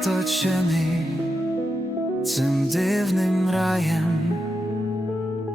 оточений цим дивним раєм,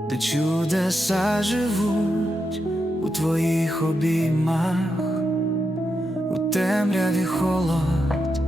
де чудеса живуть у твоїх обіймах, у темряві холод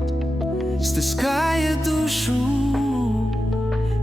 стискає душу,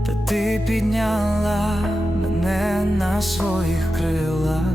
та ти підняла мене на своїх крилах.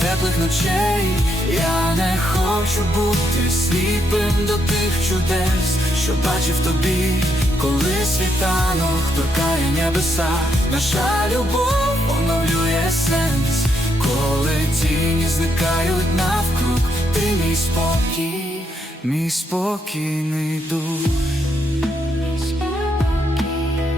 Теплих ночей, я не хочу бути сліпим до тих чудес, що бачив тобі, коли світанок торкає небеса, наша любов оновлює сенс, коли тіні зникають навкруг, ти мій спокій, мій спокійний дух.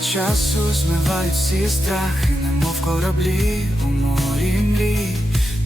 Часу змивають всі страхи, немов кораблі у морі мрій.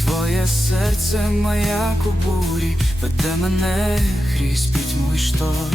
Твоє серце, моя кубурі, веде мене крізь пітьму й шторм.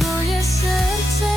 Твоє серце,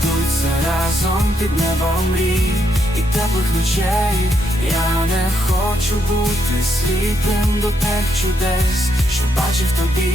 зійдуться разом під небом мрій і теплих ночей, я не хочу бути сліпим до тих чудес, що бачив тобі,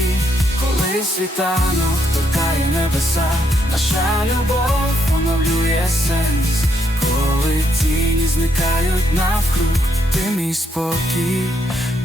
коли світанок торкає небеса, наша любов оновлює сенс, коли тіні зникають навкруг, ти мій спокій,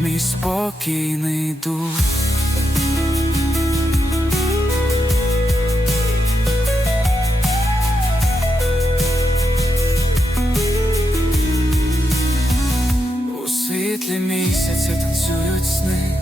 мій спокійний дух. Місяця танцюють сни,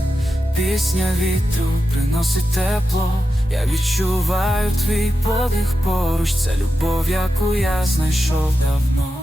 пісня вітру приносить тепло. Я відчуваю твій подих поруч, це любов, яку я знайшов давно.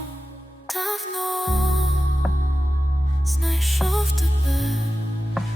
Давно знайшов тебе.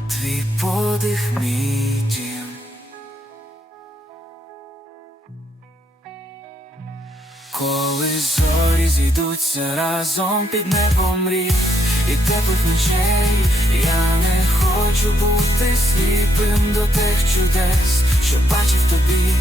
Твій подих, мій дім. Коли зорі зійдуться разом під небом мрій і теплих ночей, я не хочу бути сліпим до тих чудес, що бачив тобі,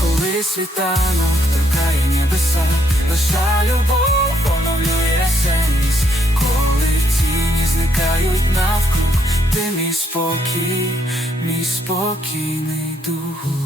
коли світанок торкає небеса, наша любов оновлює сенс, коли тіні зникають навкруг, ти мій спокій, мій спокійний дух.